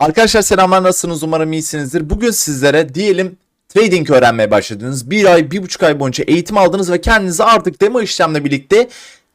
Arkadaşlar selamlar nasılsınız umarım iyisinizdir. Bugün sizlere diyelim trading öğrenmeye başladınız. Bir ay, bir buçuk ay boyunca eğitim aldınız ve kendinizi artık demo işlemle birlikte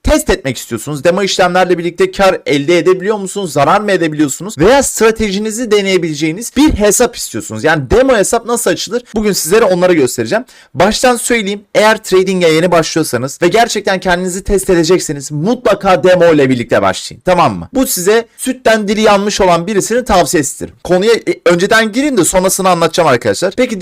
test etmek istiyorsunuz. Demo işlemlerle birlikte kar elde edebiliyor musunuz? Zarar mı edebiliyorsunuz? Veya stratejinizi deneyebileceğiniz bir hesap istiyorsunuz. Yani demo hesap nasıl açılır? Bugün sizlere onları göstereceğim. Baştan söyleyeyim. Eğer trading'e yeni başlıyorsanız ve gerçekten kendinizi test edecekseniz mutlaka demo ile birlikte başlayın. Tamam mı? Bu size sütten dili yanmış olan birisinin tavsiyesidir. Konuya e, önceden girin de sonrasını anlatacağım arkadaşlar. Peki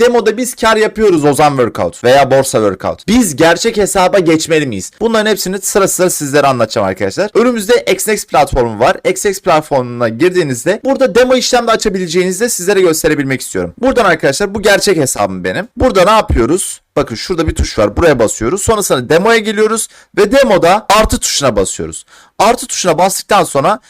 demoda biz kar yapıyoruz Ozan Workout veya Borsa Workout. Biz gerçek hesaba geçmeli miyiz? Bunların hepsini sıra sıra sizlere anlatacağım arkadaşlar. Önümüzde XNX platformu var. XNX platformuna girdiğinizde burada demo işlem de açabileceğinizi de sizlere gösterebilmek istiyorum. Buradan arkadaşlar bu gerçek hesabım benim. Burada ne yapıyoruz? Bakın şurada bir tuş var. Buraya basıyoruz. Sonrasında demoya geliyoruz ve demoda artı tuşuna basıyoruz. Artı tuşuna bastıktan sonra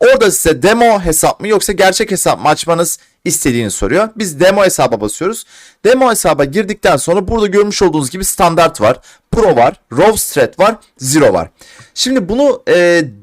orada size demo hesap mı yoksa gerçek hesap mı açmanız istediğini soruyor. Biz demo hesaba basıyoruz. Demo hesaba girdikten sonra burada görmüş olduğunuz gibi standart var. Pro var. Raw Strat var. Zero var. Şimdi bunu e,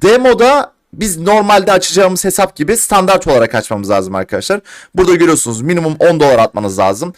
demoda biz normalde açacağımız hesap gibi standart olarak açmamız lazım arkadaşlar. Burada görüyorsunuz minimum 10 dolar atmanız lazım.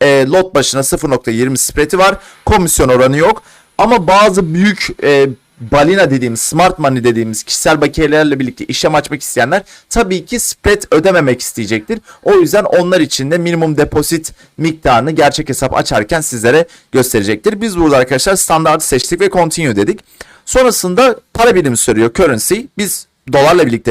E, lot başına 0.20 spread'i var. Komisyon oranı yok. Ama bazı büyük e, balina dediğimiz, smart money dediğimiz kişisel bakiyelerle birlikte işlem açmak isteyenler tabii ki spread ödememek isteyecektir. O yüzden onlar için de minimum deposit miktarını gerçek hesap açarken sizlere gösterecektir. Biz burada arkadaşlar standartı seçtik ve continue dedik. Sonrasında para birimi soruyor currency. Biz dolarla birlikte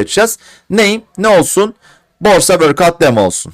açacağız. Name ne olsun? Borsa Workout Demo olsun.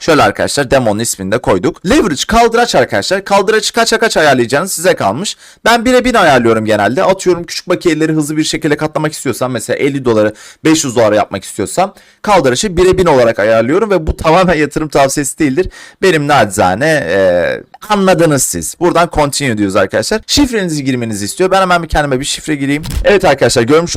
Şöyle arkadaşlar demonun ismini de koyduk. Leverage kaldıraç arkadaşlar. Kaldıraçı kaça kaç ayarlayacağınız size kalmış. Ben 1'e 1000 ayarlıyorum genelde. Atıyorum küçük bakiyeleri hızlı bir şekilde katlamak istiyorsam mesela 50 doları 500 dolara yapmak istiyorsam kaldıraçı 1'e 1000 olarak ayarlıyorum ve bu tamamen yatırım tavsiyesi değildir. Benim nacizane e, anladınız siz. Buradan continue diyoruz arkadaşlar. Şifrenizi girmenizi istiyor. Ben hemen bir kendime bir şifre gireyim. Evet arkadaşlar görmüş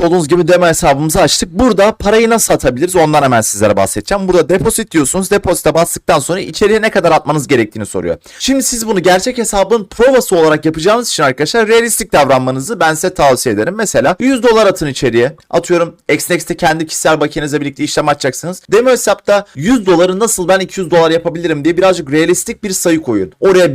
olduğunuz gibi demo hesabımızı açtık. Burada parayı nasıl atabiliriz ondan hemen sizlere bahsedeceğim. Burada deposit diyorsunuz. Deposite bastıktan sonra içeriye ne kadar atmanız gerektiğini soruyor. Şimdi siz bunu gerçek hesabın provası olarak yapacağınız için arkadaşlar realistik davranmanızı ben size tavsiye ederim. Mesela 100 dolar atın içeriye. Atıyorum XNX'te kendi kişisel makinenizle birlikte işlem açacaksınız. Demo hesapta 100 doları nasıl ben 200 dolar yapabilirim diye birazcık realistik bir sayı koyun. Oraya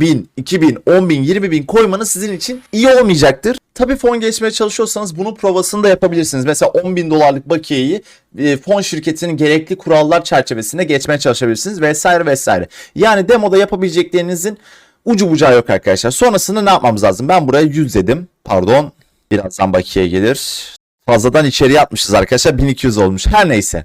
1000, 2000, 10000, 20000 koymanız sizin için iyi olmayacaktır. Tabii fon geçmeye çalışıyorsanız bunun provasını da yapabilirsiniz. Mesela 10 bin dolarlık bakiyeyi e, fon şirketinin gerekli kurallar çerçevesinde geçmeye çalışabilirsiniz vesaire vesaire. Yani demoda yapabileceklerinizin ucu bucağı yok arkadaşlar. Sonrasında ne yapmamız lazım? Ben buraya 100 dedim. Pardon. Birazdan bakiye gelir. Fazladan içeriye atmışız arkadaşlar. 1200 olmuş. Her neyse.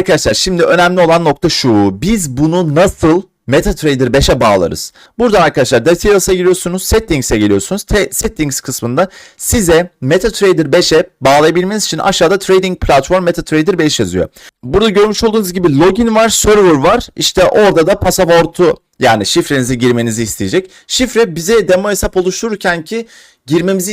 Arkadaşlar şimdi önemli olan nokta şu. Biz bunu nasıl MetaTrader 5'e bağlarız. Buradan arkadaşlar Details'e giriyorsunuz, Settings'e geliyorsunuz. Te- settings kısmında size MetaTrader 5'e bağlayabilmeniz için aşağıda Trading Platform MetaTrader 5 yazıyor. Burada görmüş olduğunuz gibi login var, server var. İşte orada da pasaportu yani şifrenizi girmenizi isteyecek. Şifre bize demo hesap oluştururken ki girmemizi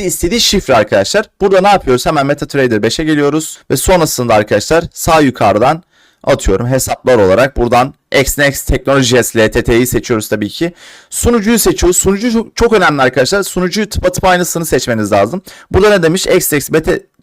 istediği şifre arkadaşlar. Burada ne yapıyoruz? Hemen MetaTrader 5'e geliyoruz ve sonrasında arkadaşlar sağ yukarıdan atıyorum hesaplar olarak buradan XNX Technologies LTT'yi seçiyoruz tabii ki. Sunucuyu seçiyoruz. Sunucu çok, çok önemli arkadaşlar. Sunucuyu tıpatıp aynısını seçmeniz lazım. Burada ne demiş? XNX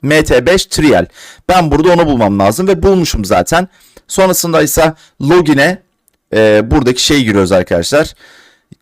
MT5 Trial. Ben burada onu bulmam lazım ve bulmuşum zaten. Sonrasında ise login'e e, buradaki şeyi giriyoruz arkadaşlar.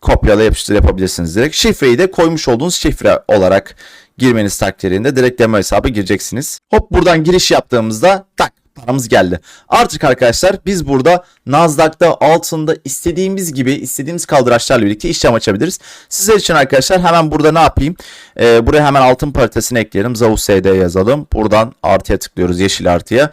Kopyala yapıştır yapabilirsiniz direkt. Şifreyi de koymuş olduğunuz şifre olarak girmeniz takdirinde direkt demo hesabı gireceksiniz. Hop buradan giriş yaptığımızda tak paramız geldi. Artık arkadaşlar biz burada Nasdaq'ta altında istediğimiz gibi istediğimiz kaldıraçlarla birlikte işlem açabiliriz. Sizler için arkadaşlar hemen burada ne yapayım? Ee, buraya hemen altın paritesini ekleyelim. ZAUSD yazalım. Buradan artıya tıklıyoruz yeşil artıya.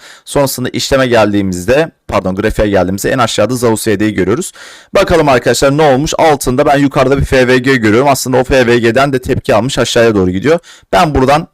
Sonrasında işleme geldiğimizde pardon grafiğe geldiğimizde en aşağıda ZAUSD'yi görüyoruz. Bakalım arkadaşlar ne olmuş? Altında ben yukarıda bir FVG görüyorum. Aslında o FVG'den de tepki almış aşağıya doğru gidiyor. Ben buradan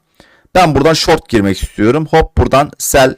ben buradan short girmek istiyorum. Hop buradan sell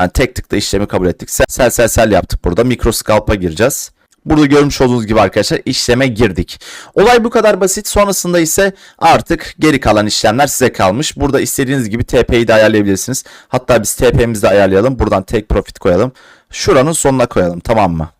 yani tek tıkla işlemi kabul ettik. Sel sel sel yaptık burada. Mikro scalp'a gireceğiz. Burada görmüş olduğunuz gibi arkadaşlar işleme girdik. Olay bu kadar basit. Sonrasında ise artık geri kalan işlemler size kalmış. Burada istediğiniz gibi TP'yi de ayarlayabilirsiniz. Hatta biz TP'mizi de ayarlayalım. Buradan take profit koyalım. Şuranın sonuna koyalım tamam mı?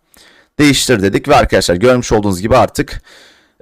Değiştir dedik ve arkadaşlar görmüş olduğunuz gibi artık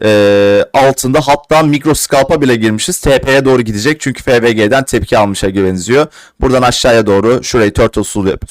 e, altında hatta mikro scalp'a bile girmişiz. TP'ye doğru gidecek çünkü FVG'den tepki almışa benziyor. Buradan aşağıya doğru şurayı turtle sul yap-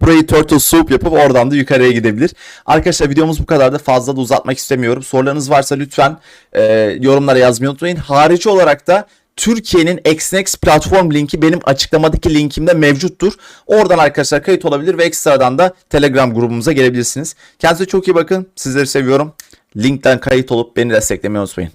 burayı turtle soup yapıp oradan da yukarıya gidebilir. Arkadaşlar videomuz bu kadar da fazla da uzatmak istemiyorum. Sorularınız varsa lütfen e, yorumlara yazmayı unutmayın. Harici olarak da Türkiye'nin XNex platform linki benim açıklamadaki linkimde mevcuttur. Oradan arkadaşlar kayıt olabilir ve ekstradan da Telegram grubumuza gelebilirsiniz. Kendinize çok iyi bakın. Sizleri seviyorum. Linkten kayıt olup beni desteklemeyi unutmayın.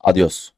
Adios.